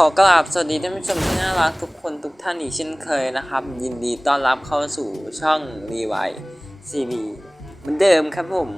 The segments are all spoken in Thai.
ขอกราบสวัสดีท่านผู้ชมที่น่ารักทุกคนทุกท่านอีกเช่นเคยนะครับ ยินดีต้อนรับเข้าสู่ช่องรีไวซีบีเหมือนเดิมครับผม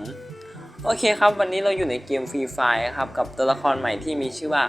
โอเคครับวันนี้เราอยู่ในเกมฟรีไฟครับกับตัวละครใหม่ที่มีชื่อว่า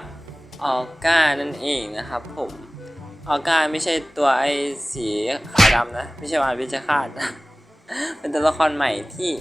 ออก้านั่นเองนะครับผมออก้าไม่ใช่ตัวไอ้สีขาวดำนะ ไม่ใช่วานวิจคาตนะเป็นตัวละครใหม่ที่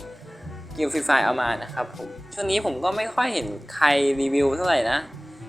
เกมฟรีไฟเอามานะครับผมช่วงนี้ผมก็ไม่ค่อยเห็นใครรีวิวเท่าไหร่นะ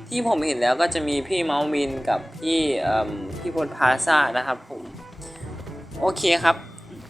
ที่ผมเห็นแล้วก็จะมีพี่เมาส์มินกับพี่พี่พลพาซ่านะครับผมโอเคครับ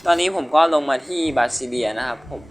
ตอนนี้ผมก็ลงมาที่บาซิเลียนะครับผม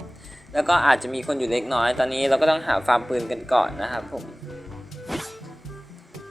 แล้วก็อาจจะมีคนอยู่เล็กน้อย ตอนนี้เราก็ต้องหาฟาร์มปืนกันก่อนนะครับผม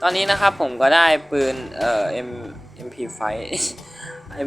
ตอนนี้นะครับผมก็ได้ปืนเอ่อ M MP5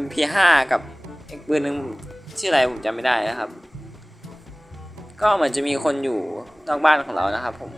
MP5 กับอีกปืนหนึงชื่ออะไรผมจำไม่ได้นะครับ ก็เหมือนจะมีคนอยู่นอกบ้านของเรานะครับผม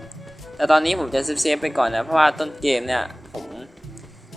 แต่ตอนนี้ผมจะเซฟๆไปก่อนนะ เพราะว่าต้นเกมเนี่ยผม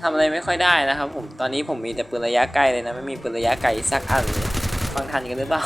ทำอะไรไม่ค่อยได้นะครับผม ตอนนี้ผมมีแต่ปืนระยะไกลเลยนะ ไม่มีปืนระยะไกลสักอันเลยฟังทันกันหรือเปล่า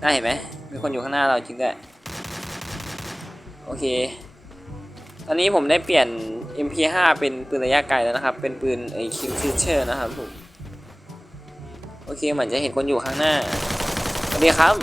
ได้เห็นไหม มีคนอยู่ข้างหน้าเราจริงด้วย โอเค ตอนนี้ผมได้เปลี่ยน MP5 เป็นปืนระยะไกลแล้วนะครับ เป็นปืนไอ้ King Fisher นะครับผม โอเคเหมือนจะเห็นคนอยู่ข้างหน้าสวัสดีครับ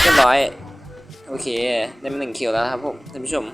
เรียบร้อย โอเค ได้มาหนึ่งคิวแล้วครับผมท่านผู้ชม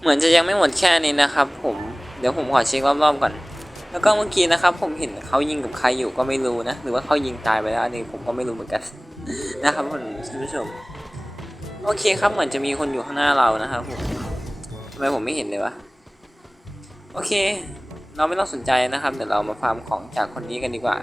เหมือนจะยังไม่หมดแค่นี้นะครับผมเดี๋ยวผมขอเช็ครอบๆก่อน แล้วก็เมื่อกี้นะครับ ผมเห็นเขายิงกับใครอยู่ก็ไม่รู้นะ หรือว่าเขายิงตายไปแล้วอันนี้ผมก็ไม่รู้เหมือนกันนะครับผมท่านผู้ชม โอเคครับเหมือนจะมีคนอยู่ข้างหน้าเรานะครับผมทำไมผมไม่เห็นเลยวะโอเค เราไม่ต้องสนใจนะครับเดี๋ยวเรามาฟาร์มของจากคนนี้กันดีกว่า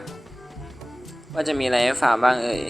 ว่าจะมีอะไรให้ฟาร์มบ้างเอ่ย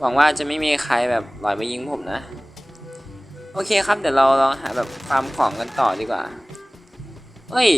หวังว่าจะไม่มีใครแบบลอยมายิงผมนะ โอเคครับเดี๋ยวเราลองหาแบบฟาร์มของกันต่อดีกว่าเฮ้ย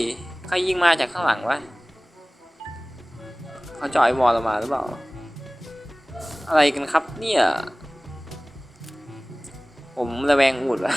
ใครยิงมาจากข้างหลังวะเขาจ่อยวอลเรามาหรือเปล่า อะไรกันครับเนี่ยผมระแวงอูดวะ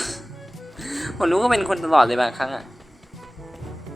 ผมรู้ก็เป็นคนตลอดเลยบางครั้งอะ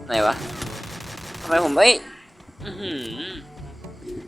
ไหนวะทำไมผมเอ้ย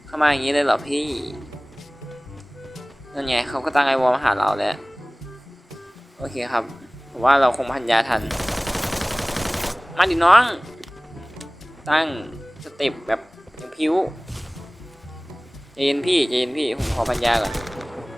เข้ามาอย่างนี้เลยเหรอพี่ นั่นไงเขาก็ตั้งไอวอลมาหาเราแล้ว โอเคครับผมว่าเราคงพันยาทัน มาดิน้อง ตั้งสเต็ปแบบอย่างพิ้วใจเย็นพี่ใจเย็นพี่ผมขอพันยาก่อน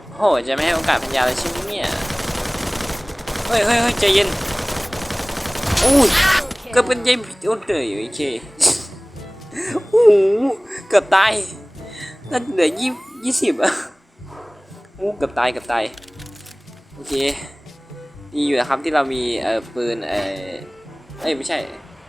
โอ้โหจะไม่ให้โอกาสพันยาเลยใช่ไหมเนี่ยเฮ้ยเฮ้ยเฮ้ยใจเย็นอุ้ยเกือบเป็นใจโอ้เตยโอเคโอ้โหเกือบตายนั่นเหลือยี่ยี่สิบอะ อู้เกือบตายเกือบตายโอเคดีอยู่นะครับที่เรามีเอ่อปืนเอ่อเอ้ยไม่ใช่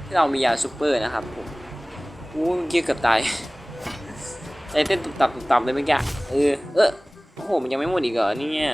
ที่เรามียาซูเปอร์นะครับผมอู้เมื่อกี้เกือบตายใจเต้นตุบตับตุบตับเลยเมื่อกี้เออเออโอ้โหมันยังไม่หมดอีกเหรอเนี่ย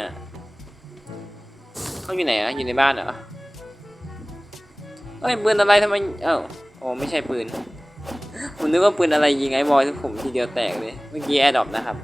เขาอยู่ไหนอะอยู่ในบ้านเหรอเอ้ยปืนอะไรทำไมเอ้าโอ้ไม่ใช่ปืนผมนึกว่าปืนอะไรยิงไอ้บอยทุกผมทีเดียวแตกเลยเมื่อกี้แอร์ดรอปนะครับ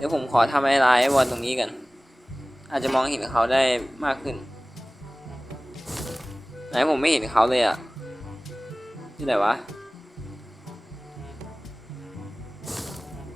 เดี๋ยวผมขอทำไอ้ลายไอ้บอลตรงนี้กัน อาจจะมองเห็นเขาได้มากขึ้น ไหนผมไม่เห็นเขาเลยอะที่ไหนวะ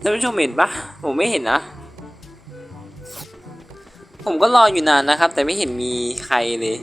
ท่านผู้ชมเห็นปะผมไม่เห็นนะ ผมก็รออยู่นานนะครับ แต่ไม่เห็นมีใครเลย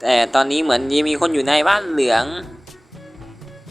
แต่ตอนนี้เหมือนยังมีคนอยู่ในบ้านเหลือง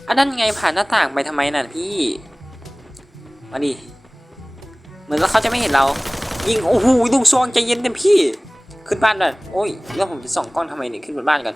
อันนั้นไงผ่านหน้าต่างไปทำไมน่ะพี่ มาดิ มือนว่าเขาจะไม่เห็นเรา ยิงโอ้โหลูกซองใจเย็นเต็มพี่ ขึ้นบ้านเลยโอ้ยแล้วผมจะส่องกล้องทำไมเนี่ยขึ้นบนบ้านกัน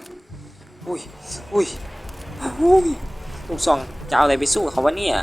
อุ้ยอุ้ยอุ้ยลูกซองจะเอาอะไรไปสู้เขาวะเนี่ย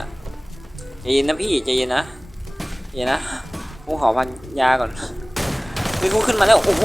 ใจเย็นนะพี่ใจเย็นนะใจเย็นนะผมขอพันยาก่อนมีกูขึ้นมาแล้วโอ้โห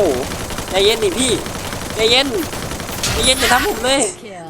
ใจเย็นดิพี่ใจเย็นใจเย็นอย่าทำผมเลย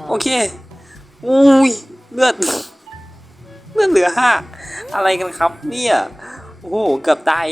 โอเคอุ้ยเลือดเลือดเหลือห้าอะไรกันครับเนี่ย โอ้โห เกือบตาย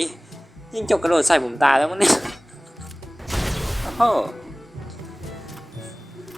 ยิงจกกระโดดใส่ผมตายแล้วมั้งเนี่ย โอ้โห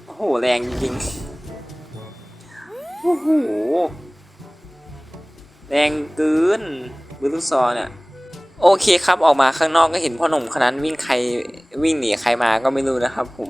โอ้โห แรงจริงโอ้โห แรงเกินบือลูซอเนี่ย โอเคครับออกมาข้างนอกก็เห็นพ่อหนุ่มคนนั้นวิ่งใครวิ่งหนีใครมาก็ไม่รู้นะครับผม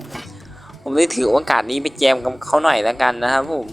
ผมเลยถือโอกาสนี้ไปแจมกับเขาหน่อยแล้วกันนะครับผม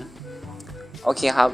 โอเคครับ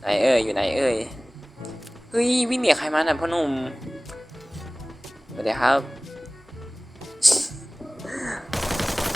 ไหนเอ่ยอยู่ไหนเอ่ย เฮ้ยวิ่งเหนียใครมาน่ะพ่อหนุ่มสวัสดีครับ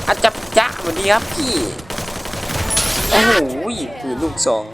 อาจับจ้าสวัสดีครับพี่โอ้โหปืนลูกซอง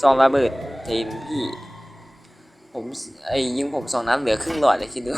ซองระเบิดเต็มพี่ผมไอ้ยิงผมสองนัดเหลือครึ่งหลอดเลยคิดดู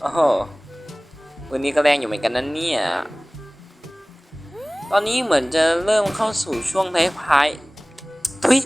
โอ้โหวันนี้ก็แรงอยู่เหมือนกันนั่นเนี่ย ตอนนี้เหมือนจะเริ่มเข้าสู่ช่วงท้ายๆทุย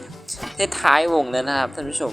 ท้ายวงแล้วนะครับท่านผู้ชม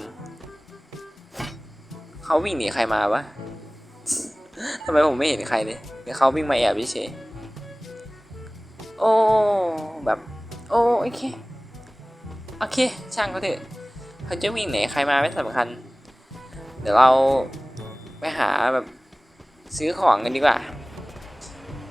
เขาวิ่งหนีใครมาวะทำไมผมไม่เห็นใครเลยเดี๋ยวเขาวิ่งมาแอบเฉยโอ้แบบโอ้โอเคโอเค ช่างเขาเถอะเขาจะวิ่งไหนใครมาไม่สำคัญ เดี๋ยวเราไปหาแบบซื้อของกันดีกว่า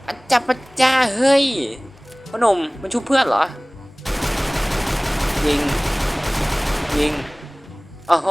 อาจับปะจ้าเฮ้ยพ่อหนุ่มมันชุบเพื่อนเหรอยิง ยิงโอ้โห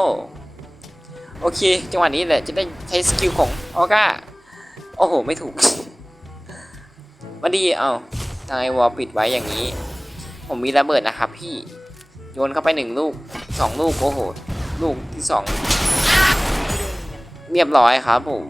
โอเค จังหวะนี้แหละจะได้ใช้สกิลของออก้าโอ้โห ไม่ถูกมาดีเอาทางไอวอลปิดไว้อย่างนี้ ผมมีระเบิดนะครับพี่ โยนเข้าไปหนึ่งลูกสองลูก โอ้โห ลูกที่สองเรียบร้อยครับผม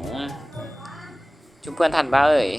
ชุบเพื่อนทันบ้าเอ่ย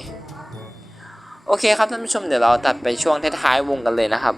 โอเคครับท่านผู้ชมเดี๋ยวเราตัดไปช่วงท้ายๆวงกันเลยนะครับ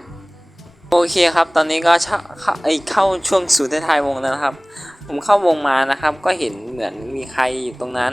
โอเคครับ ตอนนี้ก็เข้าเข้าเอ้ยเข้าช่วงสู่ท้ายวงแล้วนะครับ ผมเข้าวงมานะครับ ก็เห็นเหมือนมีใครอยู่ตรงนั้น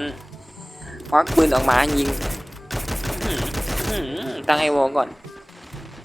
ควักปืนออกมายิงตั้งไอวอลก่อน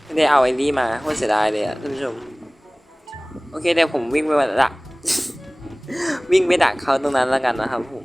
ไม่ได้เอาไอ้นี่มาโคตรเสียดายเลยอะท่านผู้ชม โอเคเดี๋ยวผมวิ่งไปดัก วิ่งไปดักเขาตรงนั้นแล้วกันนะครับผม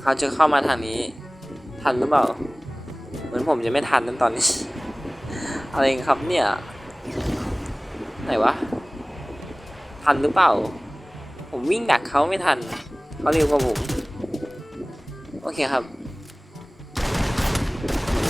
เขาจะเข้ามาทางนี้ ทันหรือเปล่า เหมือนผมจะไม่ทันนั่นตอนนี้ อะไรครับเนี่ย ไหนวะ ทันหรือเปล่า ผมวิ่งดักเขาไม่ทัน เขาเร็วกว่าผม โอเคครับ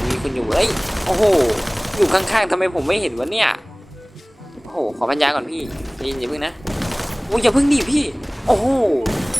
มีคุณอยู่เอ้ย โอ้โห อยู่ข้างๆทำไมผมไม่เห็นวะเนี่ย โอ้โห ขอพันยาก่อนพี่ใจเย็นอย่าเพิ่งนะโอ้ยอย่าเพิ่งดิพี่ โอ้โห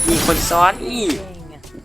มีคนซ้อนอีก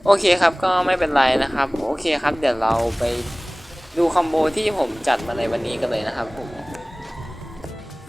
โอเคครับ ก็ไม่เป็นไรนะครับ โอเคครับ เดี๋ยวเราไปดูคอมโบที่ผมจัดมาในวันนี้กันเลยนะครับผม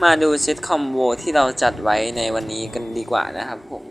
มาดูเซตคอมโบที่เราจัดไว้ในวันนี้กันดีกว่านะครับผม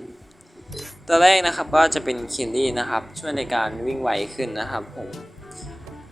ตัวแรกนะครับก็จะเป็นคินดี้นะครับ ช่วยในการวิ่งไวขึ้นนะครับผม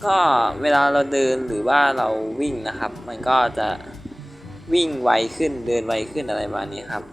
ก็เวลาเราเดินหรือว่าเราวิ่งนะครับ มันก็จะวิ่งไวขึ้นเดินไวขึ้นอะไรประมาณนี้ครับ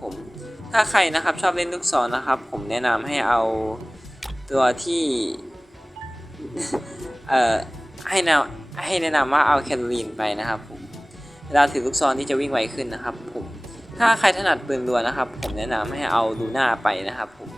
ผม ถ้าใครนะครับชอบเล่นลูกศรนะครับ ผมแนะนำให้เอาตัวที่ เอ่อให้แนะให้แนะนำว่าเอาแคลอรีนไปนะครับผม เวลาถือลูกศรที่จะวิ่งไวขึ้นนะครับผมถ้าใครถนัดปืนรัวนะครับ ผมแนะนำให้เอาลูน่าไปนะครับผม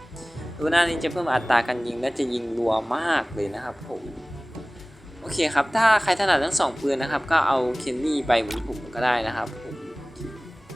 ลูน่านี้จะเพิ่มอัตราการยิงและจะยิงรัวมากเลยนะครับผมโอเคครับ ถ้าใครถนัดทั้งสองปืนนะครับ ก็เอาเคนนี่ไปเหมือนผมก็ได้นะครับผม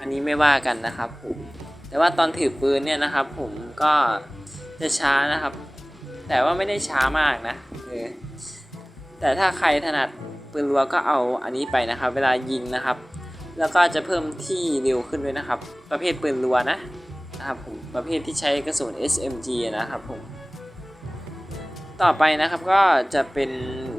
อันนี้ไม่ว่ากันนะครับผมแต่ว่าตอนถือปืนเนี่ยนะครับ ผมก็จะช้านะครับ แต่ว่าไม่ได้ช้ามากนะเออแต่ถ้าใครถนัด ปืนรัวก็เอาอันนี้ไปนะครับ เวลายิงนะครับ แล้วก็จะเพิ่มที่เร็วขึ้นด้วยนะครับ ประเภทปืนรัวนะนะครับผมประเภทที่ใช้กระสุน SMG นะครับผมต่อไปนะครับก็จะเป็น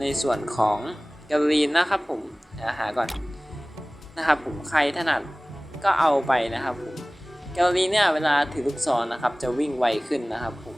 ในส่วนของแกลลีนนะครับผมเดี๋ยวหาก่อนนะครับผมใครถนัดก็เอาไปนะครับผมแกลลีนเนี่ยเวลาถือลูกศรนะครับ จะวิ่งไวขึ้นนะครับผม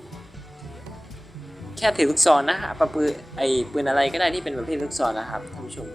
แค่ถือลูกศรนะฮะปะปืนไอปืนอะไรก็ได้ที่เป็นประเภทลูกศรนะครับท่านผู้ชม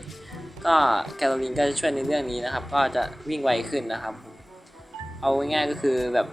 ก็แคลอรีนก็จะช่วยในเรื่องนี้นะครับ ก็จะวิ่งไวขึ้นนะครับ เอาง่ายๆก็คือแบบ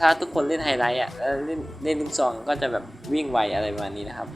ถ้าทุกคนเล่นไฮไลท์อะเล่นเล่นลูกซองก็จะแบบวิ่งไวอะไรประมาณนี้นะครับ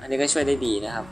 อันนี้ก็ช่วยได้ดีนะครับ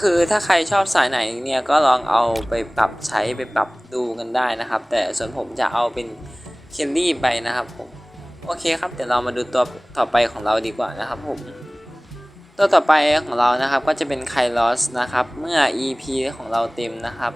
คือถ้าใครชอบสายไหนเนี่ยก็ลองเอาไปปรับใช้ไปปรับดูกันได้นะครับ แต่ส่วนผมจะเอาเป็นเคลลี่ไปนะครับผม โอเคครับเดี๋ยวเรามาดูตัวต่อไปของเราดีกว่านะครับผมตัวต่อไปของเรานะครับก็จะเป็นไคลอสนะครับ เมื่อ EP ของเราเต็มนะครับ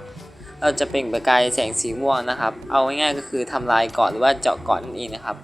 เราจะเปล่งประกายแสงสีม่วงนะครับ เอาง่ายๆก็คือทำลายก่อนหรือว่าเจาะก่อนนั่นเองนะครับ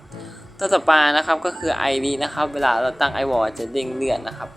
ตัวต่อไปนะครับก็คือ ID นะครับ เวลาเราตั้ง i w a l จะเด้งเลือดนะครับ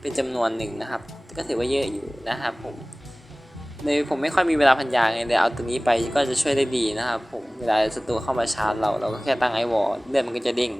เป็นจำนวนหนึ่งนะครับ ก็ถือว่าเยอะอยู่นะครับผม ในผมไม่ค่อยมีเวลาพันยาไงเลยเอาตัวนี้ไปก็จะช่วยได้ดีนะครับผมเวลาศัตรูเข้ามาชาร์จเราเราก็แค่ตั้ง i w a l เลือดมันก็จะเด้ง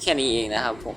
แค่นี้เองนะครับผม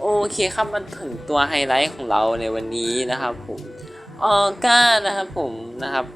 โอเคครับมันถึงตัวไฮไลท์ของเราในวันนี้นะครับผมออก้านะครับผมนะครับ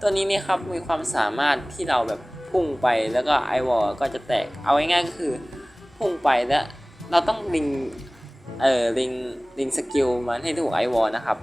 ตัวนี้เนี่ยครับมีความสามารถที่เราแบบพุ่งไปแล้วก็ไอวอลก็จะแตกเอาง่ายๆก็คือพุ่งไปแล้วเราต้องดึงเอ่อลิงลิงสกิลมันให้ถูกไอวอลนะครับ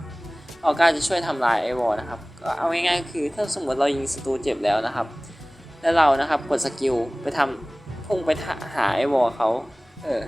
ออก้าจะช่วยทำลายไอวอลนะครับก็เอาง่ายๆคือถ้าสมมติเรายิงศัตรูเจ็บแล้วนะครับ แล้วเรานะครับกดสกิลไปทำพุ่งไปหาไอวอลเขาเออ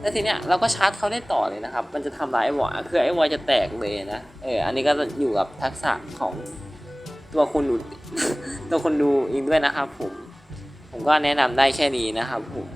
แล้วทีเนี้ยเราก็ชาร์จเขาได้ต่อเลยนะครับ มันจะทำลายไอวอลคือไอวอลจะแตกเลยนะเอออันนี้ก็อยู่กับทักษะของตัวคุณดูตัวคนดูอีกด้วยนะครับผมผมก็แนะนำได้แค่นี้นะครับผม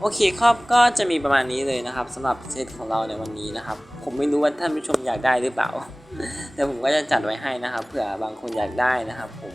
โอเคครับก็จะมีประมาณนี้เลยนะครับสำหรับเซตของเราในวันนี้นะครับ ผมไม่รู้ว่าท่านผู้ชมอยากได้หรือเปล่า แต่ผมก็จะจัดไว้ให้นะครับเผื่อบางคนอยากได้นะครับ ผม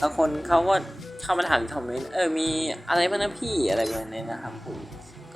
บางคนเขาก็เข้ามาถามคอมเมนต์เออมีอะไรบ้างนะพี่อะไรแบบนี้นะครับ ผม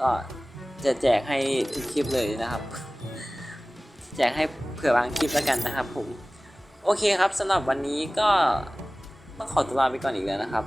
ก็จะแจกให้ทุกคลิปเลยนะครับ แจกให้เผื่อบางคลิปแล้วกันนะครับ ผม โอเคครับสำหรับวันนี้ก็ต้องขอตัวลาไปก่อนอีกแล้วนะครับ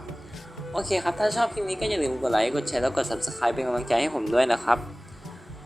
โอเคครับ ถ้าชอบคลิปนี้ก็อย่าลืมกดไลค์ กดแชร์ แล้วกด subscribe เป็นกำลังใจให้ผมด้วยนะครับ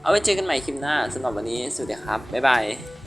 เอาไว้เจอกันใหม่คลิปหน้าสำหรับวันนี้สวัสดีครับบ๊ายบาย